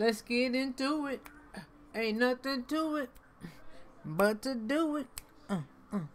Let's get into it. Ain't nothing to it but to do it. Mm, mm,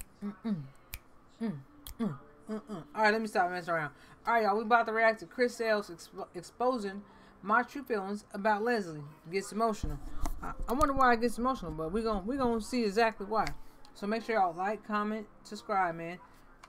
mm. All right, let me stop messing around. All right, y'all, we about to react to Chris Sails expo- exposing my true feelings about Leslie. Gets emotional. I, I wonder why it gets emotional, but we're gonna we gonna see exactly why. So make sure y'all like, comment, subscribe, man.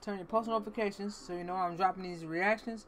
Turn your post notifications so you know I'm dropping these reactions.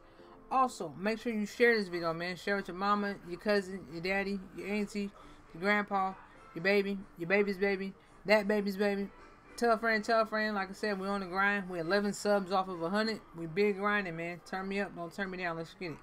Also, make sure you share this video, man. Share with your mama, your cousin, your daddy, your auntie, your grandpa, your baby, your baby's baby, that baby's baby. Tell a friend, tell a friend. Like I said, we on the grind. We 11 subs off of 100. We big grinding, man. Turn me up, don't turn me down. Let's get it.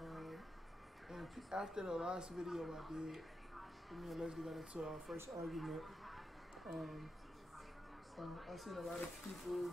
Um, and after the last video I did, me and Leslie got into our first argument. Um, um, I seen a lot of people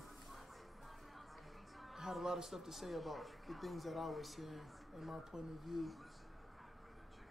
had a lot of stuff to say about the things that I was saying and my point of view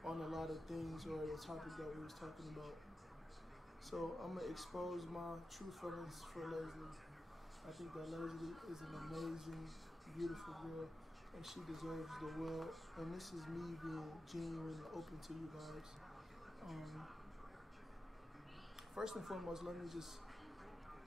on a lot of things or the topic that we was talking about. So I'm gonna expose my true feelings for Leslie. I think that Leslie is an amazing, beautiful girl, and she deserves the world. And this is me being genuine and open to you guys. Um, first and foremost, let me just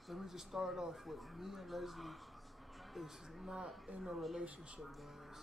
let me just start off with me and Leslie is not in a relationship, guys.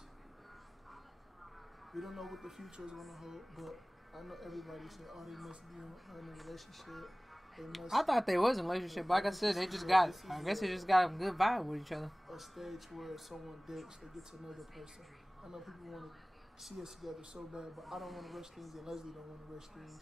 We don't know what the future is gonna hold, but I know everybody said, "Oh, they must be in a relationship." They must. I thought they was in a relationship. Like I said, they just got. I guess they just got a good vibe with each other. A stage where someone dates, they get to know the person. I know people want to see us together so bad, but I don't want to rush things, and Leslie don't want to rush things.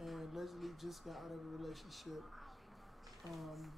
And Leslie just got out of a relationship. Um,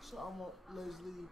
so I want Leslie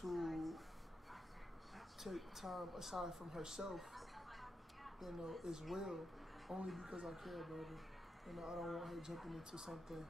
to take time aside from herself, you know, as well, only because I care about her. You know, I don't want her jumping into something,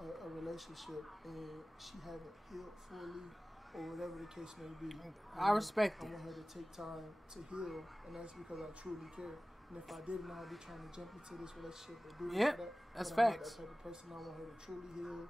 a, a relationship, and she haven't healed fully, or whatever the case may be. I respect I it. want her to take time to heal, and that's because I truly care. And if I didn't, I'd be trying to jump into this relationship or do Yep, that. that's but I'm facts. that type of person. I want her to truly heal.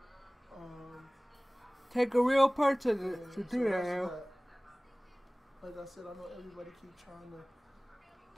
Um, Take a real person to, yeah, to do that. Like I said, I know everybody keep trying to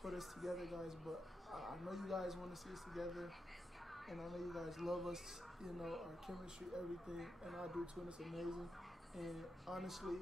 put us together, guys, but I, know you guys want to see us together, and I know you guys love us. You know our chemistry, everything, and I do too, and it's amazing. And honestly,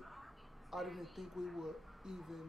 I didn't think we would even,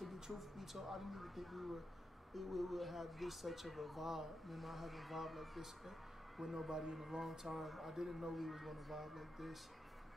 to be truthfully told, I didn't even think we were, we, we would have this such of a vibe. Know, I have a vibe like this uh, with nobody in a long time. I didn't know we was gonna vibe like this.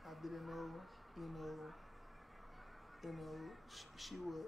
I didn't know, you know, you know, she, she would.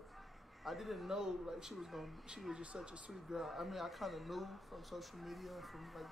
I didn't know like she was gonna. She was just such a sweet girl. I mean, I kind of knew from social media, and from like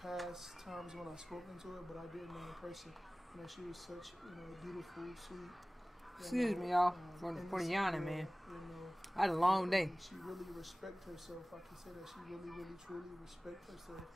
past times when I spoken to her, but I didn't know in person. You know, she was such, you know, beautiful, sweet. Excuse know, me, y'all, um, for- for the yawning, man. You know, I had a long day. She really respect herself. I can say that she really, really, truly respect herself.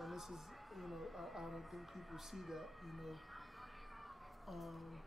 And this is, you know, I, I don't think people see that, you know. Um,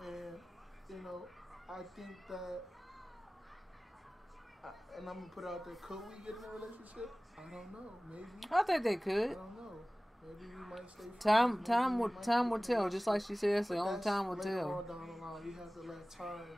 and you know, I think that, I, and I'm gonna put it out there. Could we get in a relationship? I don't know. Maybe. I think they could. I don't know. Maybe we might stay. Time, maybe time will, time will tell. Just like she said, only time will later tell. on down the line. We have to let time,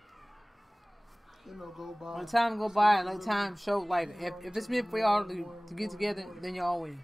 you know, go by. When time go by and let time show, like if, if it's meant for y'all to, to get together, then y'all win.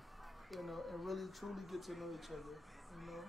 You know, and really truly get to know each other. You know,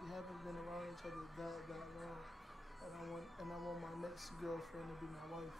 we haven't been around each other that that long, and I want and I want my next girlfriend to be my wife.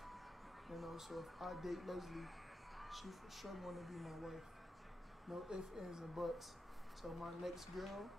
You know, so if I date Leslie, she for sure want to be my wife. No ifs, ands, and buts. So my next girl,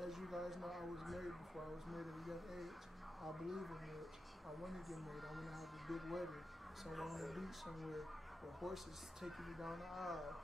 as you guys know, I was married before. I was married at a young age. I believe in marriage. I want to get married. I want to have a big wedding somewhere on the beach somewhere where horses taking me down the aisle.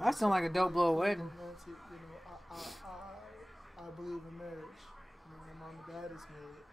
That sound like a dope little wedding. you know, I, I, I, I believe in marriage. You know, my mom and dad is married.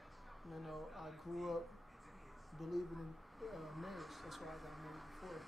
You know, I grew up believing in uh, marriage. That's why I got married before.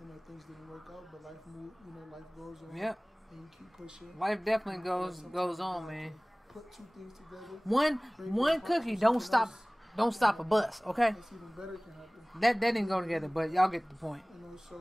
You know, things didn't work out, but life move. You know, life goes on. Yep, And you keep pushing. life definitely goes goes on, man. Put two things together. One one cookie don't stop else don't stop a bus, okay? That's even better can happen. That that didn't go together, but y'all get the point. You know, so,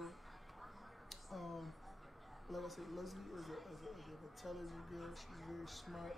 um, like I said, Leslie is, a, is, a, is an intelligent girl. She's very smart.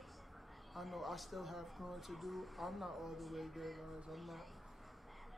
I know I still have growing to do. I'm not all the way there, guys. I'm not,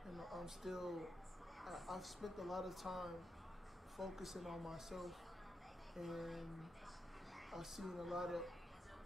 you know, I'm still I, I've spent a lot of time focusing on myself, and I've seen a lot of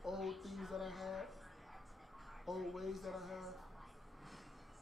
old things that I had, old ways that I have,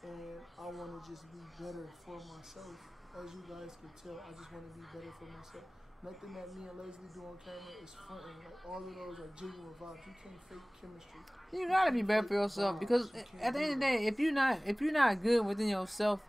and I want to just be better for myself. As you guys can tell, I just want to be better for myself. Nothing that me and Leslie do on camera is fronting. Like all of those are genuine vibes. You can't fake chemistry. You gotta be better for yourself because at the end of the day, if you're not if you're not good within yourself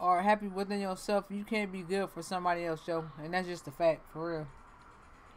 or happy within yourself, you can't be good for somebody else, Joe. And that's just a fact for real.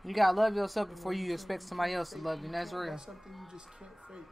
You gotta love yourself before you expect somebody else to love you, and that's real. That's something you just can't fake.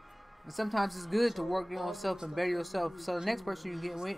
And sometimes it's good to work on yourself and better yourself, so the next person you get with,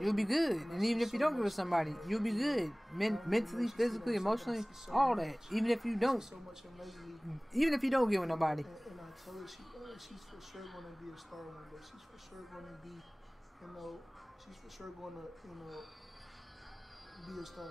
you'll be good. And even if you don't get with somebody, you'll be good, Men- mentally, physically, emotionally, all that. Even if you don't, even if you don't get with nobody. And, and I tell her she, uh, she's for sure going to be a star one day. She's for sure going to be, you know, she's for sure going to, you know, be a star.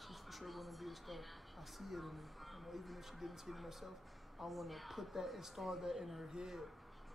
She's for sure going to be a star. I see it in her. You know, even if she didn't see it in herself, I want to put that, install that in her head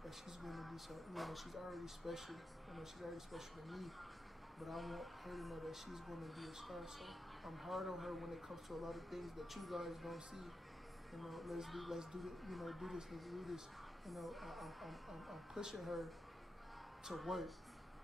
that she's going to be so, you know, she's already special. You know, she's already special to me. But I want her to know that she's going to be a star. So I'm hard on her when it comes to a lot of things that you guys don't see you know, let's do, let's do you know, do this, let's do this. You know, I, I'm, I'm, I'm, I'm pushing her to work.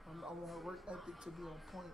I'm, I want her work ethic to be on point.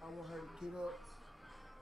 I want her to get up,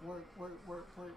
work, work, work, work.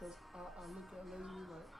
Cause I, I look at Leslie like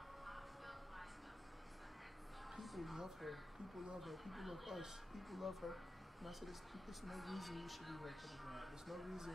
people love her. People love her. People love us. People love her. And I said, there's, there's no reason you should be working ground. There's no reason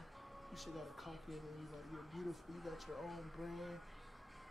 you should got a cocky and you like you're beautiful. You got your own brand.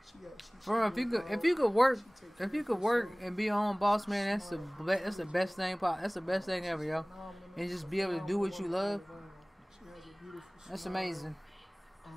She got, she, she Bro, if you could, if you could work, if you could work and be your own boss, man, that's the that's the best thing. po- That's the best thing ever, yo. And just be able to do what you love. She has a beautiful That's amazing. Uh,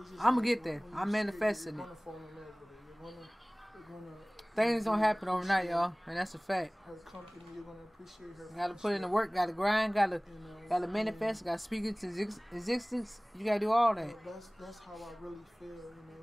it's just I'ma get there. I'm you see her, manifesting it. gonna fall in love with her. You're gonna, you're gonna, Things don't happen overnight, y'all, and that's a fact. Her company, you're gonna appreciate her. You gotta put in the work, gotta grind, gotta you know, gotta manifest, gotta speak it to existence. You gotta do all that. you know, That's that's how I really feel. You know,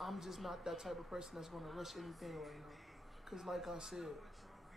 I'm just not that type of person that's gonna rush anything right now. Cause like I said,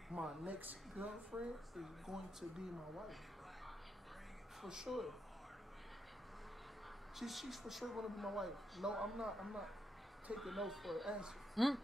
my next girlfriend is going to be my wife, for sure. She's she's for sure gonna be my wife. No, I'm not. I'm not taking no for an answer. Mm.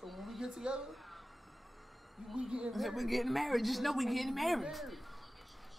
So when we get together, we getting married. we getting married. Just know we're getting married.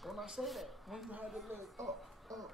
When I say that, when you have the leg up, up,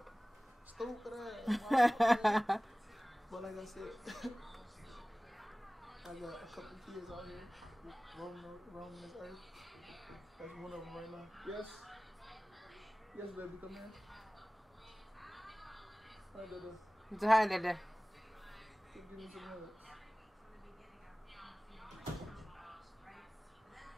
stupid ass. but like I said, I got a couple kids out here roaming, roaming this earth. That's one of them right now. Yes. Yes, baby, come here. Hi, Dada. It's a high that day. Give me some hug.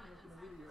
I'm making a video.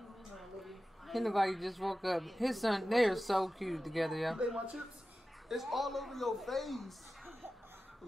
Mm, I love you. He look just woke up. His son, they are so cute together, yo. Ate my chips? It's all over your face.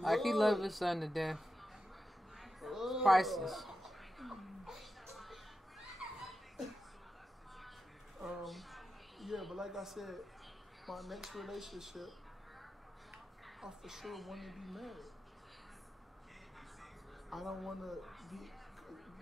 Like he loves his son to death. Look. Priceless. Um, yeah, but like I said, my next relationship, I for sure want to be married. I don't want to be.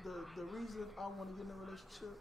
The the reason I want to get in a relationship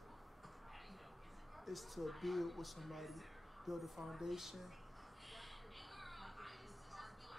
is to build with somebody, build a foundation,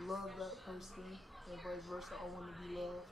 love that person, and vice versa. I want to be loved.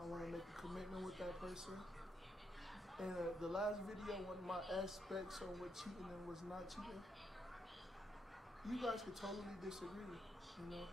I want to make a commitment with that person. And uh, the last video, one of my aspects on what cheating and was not cheating, you guys could totally disagree. You know,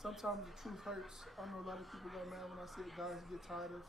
sometimes the truth hurts. I know a lot of people got mad when I said guys get tired of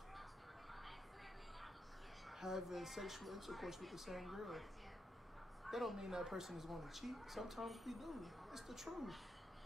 having sexual intercourse with the same girl. That don't mean that person is going to cheat. Sometimes we do. It's the truth.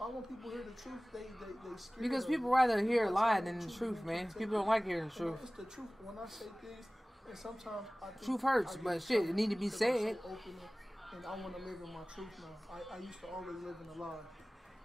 I want people to hear the truth. They they they scared Because people rather hear a lie than the truth truth, man. People don't like hearing the truth. It's the truth. When I say things, and sometimes I think Truth hurts, but shit, it need to be said. open and, and I want to live in my truth now. I, I used to always live in a lie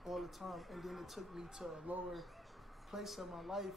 all the time, and then it took me to a lower place in my life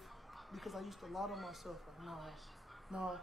because I used to lie to myself. Like, nah, nah.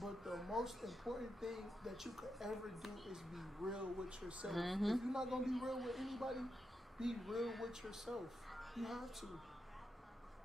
But the most important thing that you could ever do is be real with yourself. Mhm. If you're not gonna be real with anybody, be real with yourself. You have to.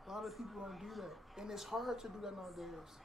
A lot of people don't do that, and it's hard to do that nowadays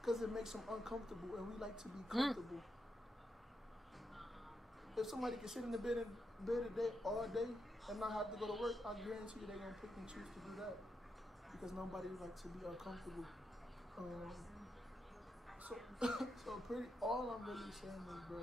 because it makes them uncomfortable, and we like to be comfortable. if somebody can sit in the bed and bed a day all day and not have to go to work, I guarantee you they're gonna pick and choose to do that because nobody likes to be uncomfortable. Um, so, so pretty. All I'm really saying is, bro,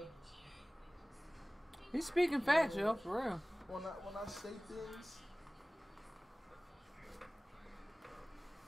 He's speaking facts, yo, for real. when I when I say things,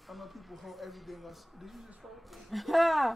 I know people hold everything. I s- did you just fall? yeah,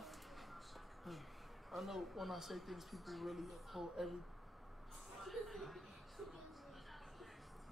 I know when I say things, people really hold every.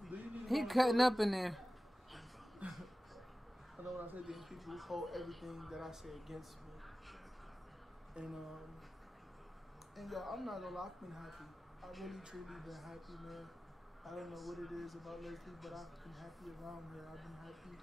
Do you need he cutting up in there. I know when I say things, people hold everything that I say against me. And um, and yo, I'm not gonna lie, I've been happy. I really truly been happy, man. I don't know what it is about Leslie, but I've been happy around her. I've been happy,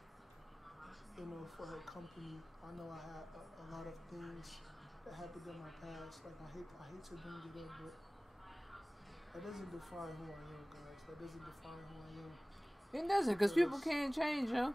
you know, for her company. I know I had a, a lot of things that happened in my past. Like I hate, I hate to bring it up, but that doesn't define who I am, guys. That doesn't define who I am. It doesn't, cause people can't change, yo.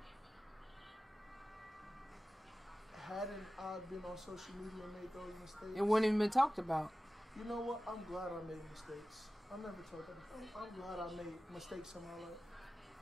Hadn't I been on social media and made those mistakes, It wouldn't even been talked about. You know what? I'm glad I made mistakes. I never told them. I'm, I'm glad I made mistakes in my life.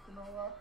You know what?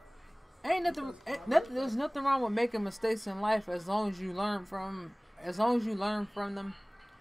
Ain't nothing, ain't eh, nothing. There's nothing wrong with making mistakes in life as long as you learn from, as long as you learn from them,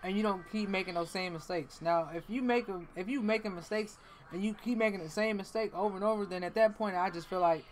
and you don't keep making those same mistakes. Now, if you make a, if you making mistakes and you keep making the same mistake over and over, then at that point, I just feel like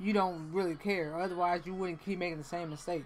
you don't really care. Otherwise, you wouldn't keep making the same mistake.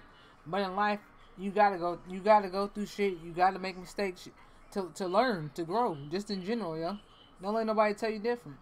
But in life, you gotta go, you gotta go through shit. You gotta make mistakes to to learn, to grow. Just in general, yo. Don't let nobody tell you different.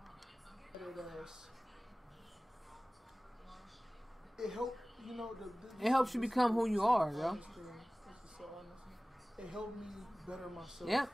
It helped. You know, the, the It helps you become who you are, yo. honest thing. This is so honest. It helped me better myself. Yep.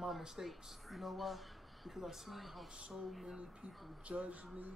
My mistakes. You know why? Because I seen how so many people judge me.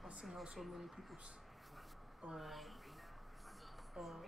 I seen how so many people uh, uh,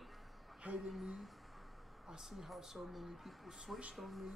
hated me. I seen how so many people switched on me.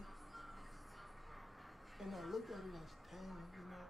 And I looked at it as, dang, you know,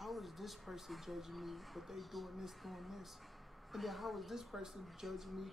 how is this person judging me, but they doing this, doing this? And then how is this person judging me,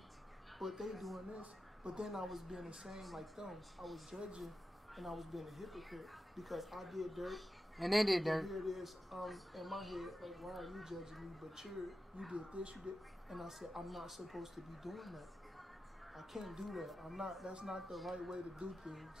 but they doing this? But then I was being the same like them. I was judging and I was being a hypocrite because I did dirt. And they did dirt. here it is, um, in my head, like, why are you judging me? But you're, you did this, you did, and I said, I'm not supposed to be doing that. I can't do that. I'm not. That's not the right way to do things.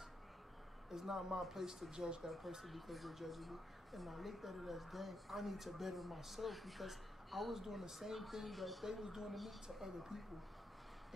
It's not my place to judge that person because they're judging me. And I looked at it as, dang, I need to better myself because I was doing the same thing that they was doing to me to other people,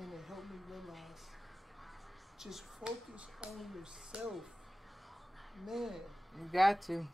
and it helped me realize, just focus on yourself, man. You got to.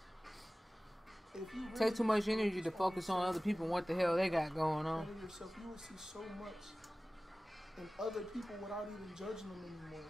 Really Take too much energy to focus on other people and what the hell they got going on. yourself, you will see so much in other people without even judging them anymore.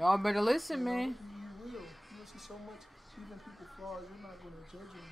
Y'all better listen, You know, man. You will. You will see so much. Even people flaws, you're not going to judge them.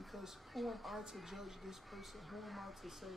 Because who am I to judge this person? Who am I to say,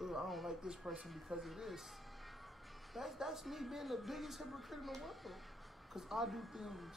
oh, I don't like this person because of this? That's, that's me being the biggest hypocrite in the world. Because I do things.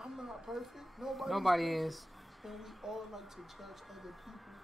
I'm not perfect. Nobody. Nobody is. And we all like to judge other people.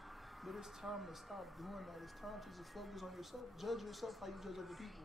But it's time to stop doing that. It's time to just focus on yourself. Judge yourself how you judge other people.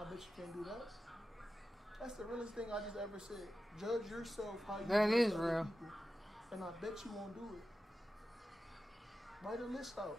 I bet you can't do that. That's the realest thing I just ever said. Judge yourself how you That judge is other real. people. And I bet you won't do it. Write a list out.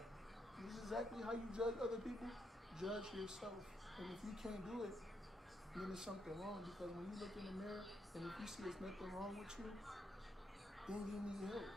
This is exactly how you judge other people. Judge yourself. And if you can't do it, then there's something wrong. Because when you look in the mirror and if you see there's nothing wrong with you, then you need help.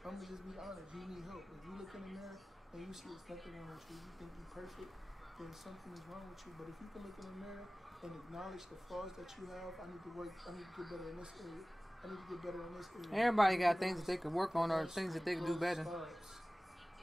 I'm gonna just be honest. You need help. If you look in the mirror and you see there's nothing wrong with you, you think you're perfect, then something is wrong with you. But if you can look in the mirror and acknowledge the flaws that you have, I need to work. I need to get better in this area. I need to get better in this area. Everybody I need to got things that they could work on or things that they could do better.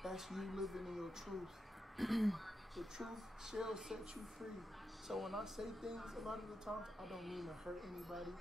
That's you living in your truth. the truth shall set you free. So when I say things a lot of the times, I don't mean to hurt anybody.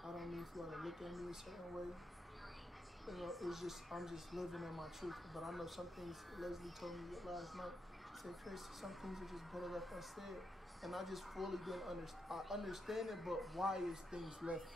I don't mean for y'all to look at me a certain way. You know, it's just I'm just living in my truth. But I know some things Leslie told me last night. She said, Chris, some things are just better left unsaid. And I just fully didn't understand. I understand it, but why is things left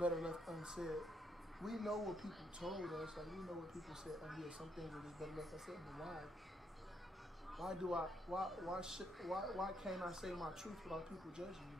better left unsaid? We know what people told us. Like we know what people said. Oh yeah, some things are just better left unsaid. But why? Why do I? Why? Why should? Why? Why can't I say my truth without people judging me?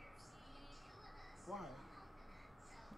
Why?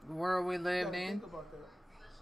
the world we You lived in. Think about that.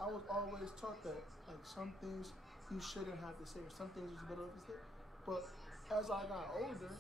I was always taught that, like some things you shouldn't have to say, or some things you better not to say. But as I got older,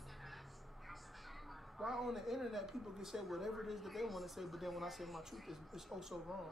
why on the internet people can say whatever it is that they want to say, but then when I say my truth, it's, it's also wrong.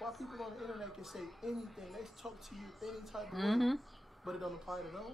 Why people on the internet can say anything, they talk to you any type of way, Mm-hmm. but it don't apply to them,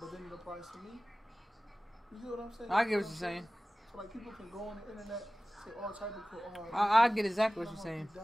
but then it applies to me. You see what I'm saying? I get what You you're saying. So like people can go on the internet, say all type of cool. Oh, I, I get exactly what you you're saying. you.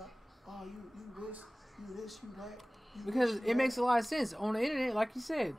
Oh, you you this, you this, you that. You Because this, you it that. makes a lot of sense. On the internet, like you said,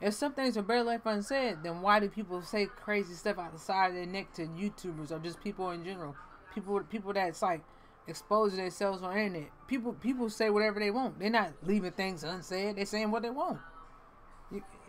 if some things are better left unsaid, then why do people say crazy stuff out the side of their neck to YouTubers or just people in general? People people that's like exposing themselves on the internet. People people say whatever they want. They're not leaving things unsaid. They're saying what they want.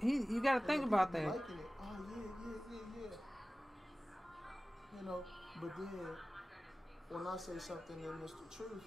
You he, you got to think about that. Liking it. Oh yeah, yeah, yeah, yeah. You know, but then when I say something and it's the truth,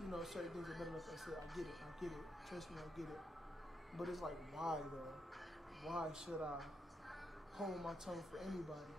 you know, certain things are better left unsaid. I get it, I get it. Trust me, I get it. But it's like, why though? Why should I hold my tongue for anybody?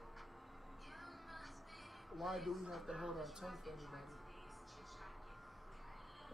Why do we have to hold our tongue for anybody?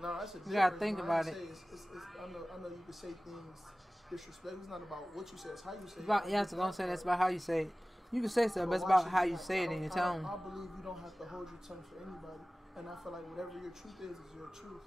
No, that's a You gotta think about it. It's, it's, it's, I know, I know you can say things disrespect. It's not about what you say; it's how you say It's it. about, yeah, that's what I'm saying. That's about how you say it. You can say stuff, but it's about how you say it in your I tone. I believe you don't have to hold your tongue for anybody, and I feel like whatever your truth is is your truth.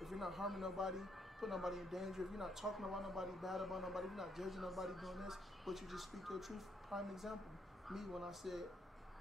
If you're not harming nobody, put nobody in danger, if you're not talking about nobody bad about nobody, if you're not judging nobody doing this, but you just speak your truth. Prime example, me when I said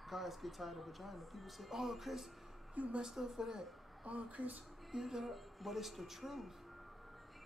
guys get tired of vagina, people say, "Oh, Chris, you messed up for that." Oh, Chris, you did it, but it's the truth.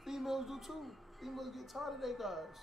Females do too. Females get tired of their guys.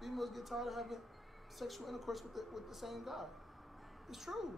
Females get tired of having sexual intercourse with the, with the same guy. It's true.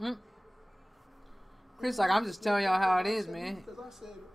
Mm. Chris, like I'm just telling y'all how it is, man. Because I said it.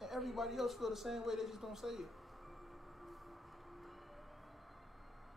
And everybody else feel the same way, they just don't say it.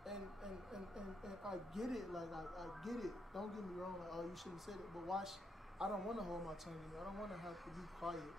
And and, and, and, and I get it, like I, I get it. Don't get me wrong, like, oh you shouldn't have said it. But watch I don't wanna hold my tongue. I don't wanna have to be quiet.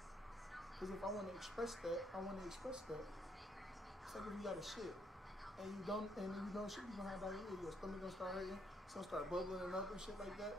Because if I wanna express that, I wanna express that. It's like if you got a shit and you don't and then you don't shit, you gonna have diarrhea, your stomach gonna start hurting, it's gonna start bubbling and up and shit like that.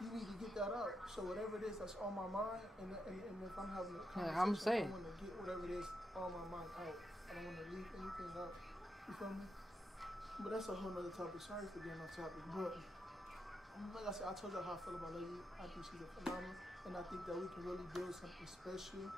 You need to get that out. So whatever it is that's on my mind, and and, and if I'm having a Yeah, conversation, I'm saying. I want to get whatever it is on my mind out. I don't want to leave anything out. You feel me? But that's a whole nother topic. Sorry for getting off topic, but like I said, I told you how I feel about Leslie. I think she's a phenomenal, and I think that we can really build something special.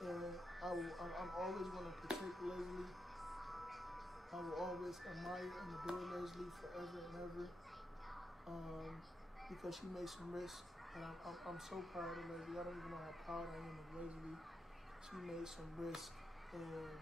And I will, I'm always going to protect Leslie. I will always admire and adore Leslie forever and ever. Um, because she made some risks, and I'm, I'm, I'm so proud of Leslie. I don't even know how proud I am of Leslie. She made some risks, and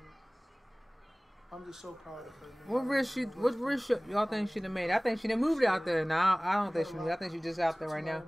I'm just so proud of her. Man. What risk she? What risk y'all think she'd have made? I think she done moved out there. Now I don't think she moved. I think she's just out there right now.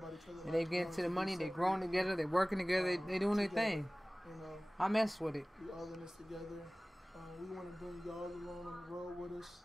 And they getting to the money. They growing together. They working together. They, they doing their thing. You know, I mess with it. we all in this together. Uh, we want to bring y'all along on the road with us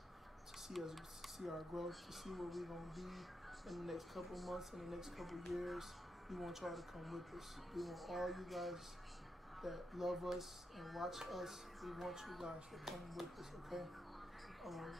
to see us, to see our growth, to see where we're gonna be in the next couple months, in the next couple years. We want y'all to come with us. We want all you guys that love us and watch us. We want you guys to come with us, okay? Um,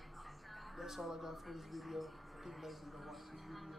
that's all I got for this video. I think Leslie gonna watch this video.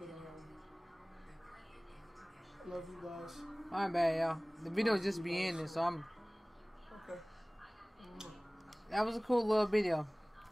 But um, love you guys. My bad, y'all. The video just be ending, so I'm. Okay. That was a cool little video.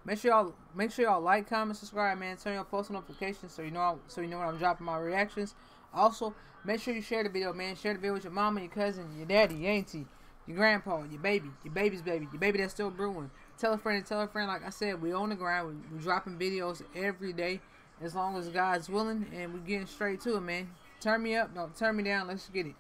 Make sure y'all make sure y'all like, comment, subscribe, man. Turn your post notifications so you know so you know when I'm dropping my reactions. Also, make sure you share the video, man. Share the video with your mama, your cousin, your daddy, your auntie, your grandpa, your baby, your baby's baby, your baby that's still brewing. Tell a friend, tell a friend. Like I said, we on the ground. We, we dropping videos every day, as long as God's willing, and we getting straight to it, man. Turn me up, don't turn me down. Let's get it.